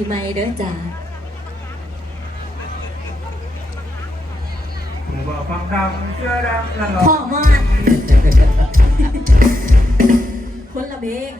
ขี่ไม้เด้อจ้าพ่อมอดคนละเบง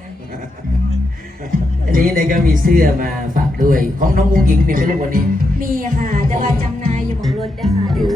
อันนี้ในก็มีเสื้อมาฝากด้วย ของน้องกุ้งหญิงมีไหมลูกวันนี้ มีค่ะแต่ว่าจำนายอยู่บนรถนะคะอยู่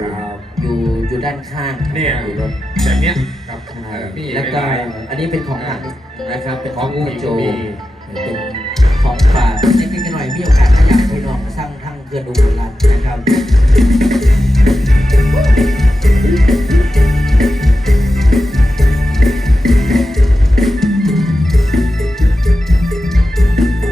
อยู่อยู่ด้านข้างเนี่ย อยู่รถแบบเนี้ยครับแล้วก็อันนี้เป็นของหนักนะครับ เป็นของงูโจเป็นของฝาก เซ็นกันหน่อยมีโอกาสถ้าอยากไปลองสร้างทางเกินดุ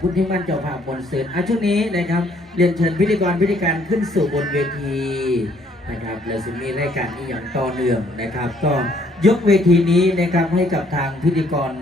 คุณที่มั่นเจ้าภาพบนเสิร์ตอาช่วงนี้นะครับ เรียนเชิญพิธีกรพิธีการขึ้นสู่บนเวทีนะครับและจะมีรายการนี้อย่างต่อเนื่องนะครับ ก็ยกเวทีนี้นะครับให้กับทางพิธีกร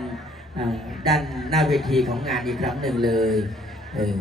ด้านหน้าเวทีของงานอีกครั้งหนึ่งเลยเออ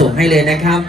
ส่งให้เลยนะครับ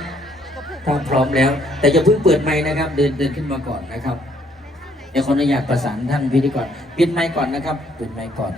ถ้าพร้อมแล้ว แต่จะเพิ่งเปิดไม้นะครับ เดินเดินขึ้นมาก่อนนะครับเดี๋ยวขออนุาตประสานท่านพิธีกรปิดไม้ก่อนนะครับปิดไม้ก่อน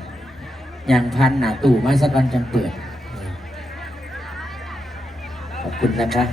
อย่างพันหนาตู่ไม้สกวันจังเปิด ขอบคุณนะครับ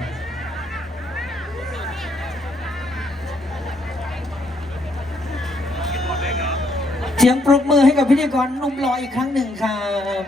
เสียงปรบมือให้กับพิธีกรนุ่มลอยอีกครั้งหนึ่งครับ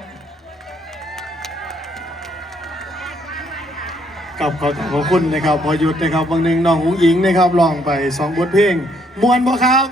กับขอขอบคุณนะครับพอหยุดนะครับบางหนึ่งน้องหงหญิงนะครับลองไปสองบทเพลงมวนบ่ครับ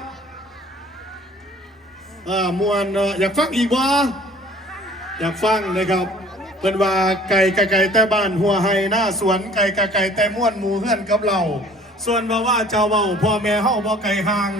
เออมวนอยากฟังอีกบ่ อยากฟังนะครับเป็นว่าไก่ไกะไก่แต่บ้านหัวไห้หน้าสวนไก่กะไก่แต่ม่วนหมูเฮือนกับเรา ส่วนว่าว่าเจ้าเว้าพ่อแม่เฮาบ่ไก่ห่าง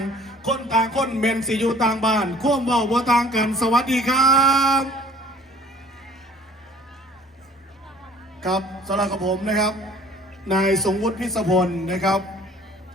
คนต่างคนเมนสิอยู่ต่างบ้านควมเว้าบ่ต่างกันสวัสดีครับครับสำหรับกับผมนะครับ นายสงวุฒิพิศพลนะครับ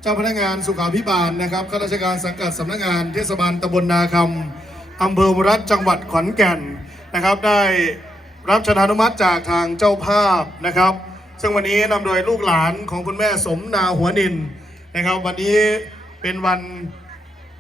เจ้าพนักงานสุขาพิบาลนะครับข้าราชการสังกัดสำนักงานเทศบาลตำบลนาคำ อำเภออุรัฐจังหวัดขอนแก่นนะครับ ได้รับชนานุมัติจากทางเจ้าภาพนะครับ ซึ่งวันนี้นำโดยลูกหลานของคุณแม่สมนาหัวนินนะครับ วันนี้เป็นวัน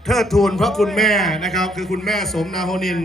เทิดทูนพระคุณแม่นะครับ คือคุณแม่สมนาหัวนิน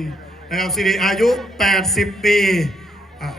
นะครับสิริอายุ 80 ปี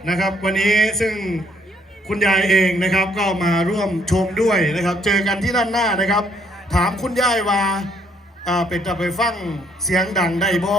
นะครับ วันนี้ซึ่งคุณยายเองนะครับก็มาร่วมชมด้วยนะครับ เจอกันที่ด้านหน้านะครับ ถามคุณยายว่า อ่าเป็นจะไปฟังเสียงดังได้บอ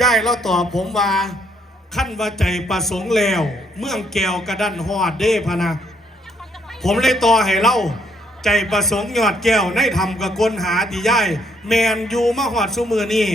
ยายเราตอบผมว่าขั้นว่าใจประสงค์แล้ว เมืองแก้วกระดันฮอดเด้พะนะผมเลยต่อให้เล่าใจประสงค์ยอดแก้วในทำกับกลหาตีย่ายแมนยูมาหอดสุมือนี่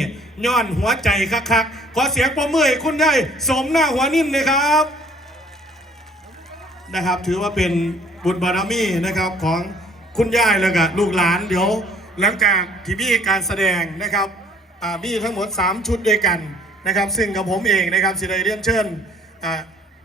ย้อนหัวใจคักๆขอเสียงประมือให้คุณยายสมหน้าหัวนิ่มเลยครับ นะครับ ถือว่าเป็นบุญบารมีนะครับของคุณย่ายแล้วก็ลูกหลานเดี๋ยว หลังจากที่มีการแสดงนะครับอ่ามีทั้งหมด 3 ชุดด้วยกันนะครับ ซึ่งกับผมเองนะครับสิได้เรียนเชิญ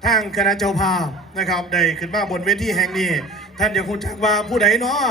ทางคณะเจ้าภาพนะครับได้ขึ้นมาบนเวทีแห่งนี้ ท่านเดี๋ยวคุณจักว่าผู้ใดเนาะ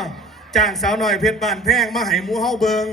จ้างสาวหน่อยเพชรบานแพงมาให้หมูเฮาเบิง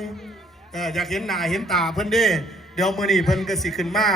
เอ่ออยากเห็นหน้าเห็นตาเพิ่นเด้เดี๋ยวมื้อนี้เพิ่นก็สิขึ้นมา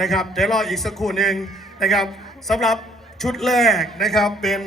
นะครับเดี๋ยวรออีกสักครู่หนึ่งนะครับสำหรับชุดแรกนะครับเป็น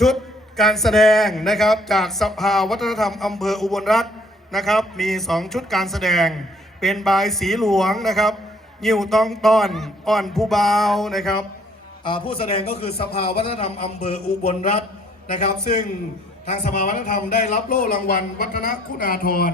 ชุด การแสดงนะครับจากสภาวัฒนธรรมอำเภออุบลรัตน์นะครับ มี 2 ชุดการแสดง เป็นบายสีหลวงนะครับยิวต้องต้อนอ่อนผู้บานะครับผู้แสดงก็คือสภาวัฒนธรรมอำเภออุบลรัตน์นะครับ ซึ่งทางสภาวัฒนธรรมได้รับโล่รางวัล วัฒนคุณาธร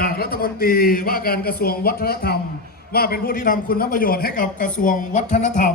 จากรัฐมนตรีว่าการกระทรวงวัฒนธรรม ว่าเป็นผู้ที่ทำคุณประโยชน์ให้กับกระทรวงวัฒนธรรม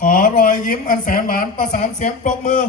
ขอรอยยิ้มอันแสนหวานประสานเสียงปรบมือ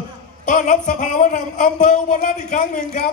ต้อนรับสภาวัฒนธรรมอำเภออุบลราชอีกครั้งหนึ่งครับ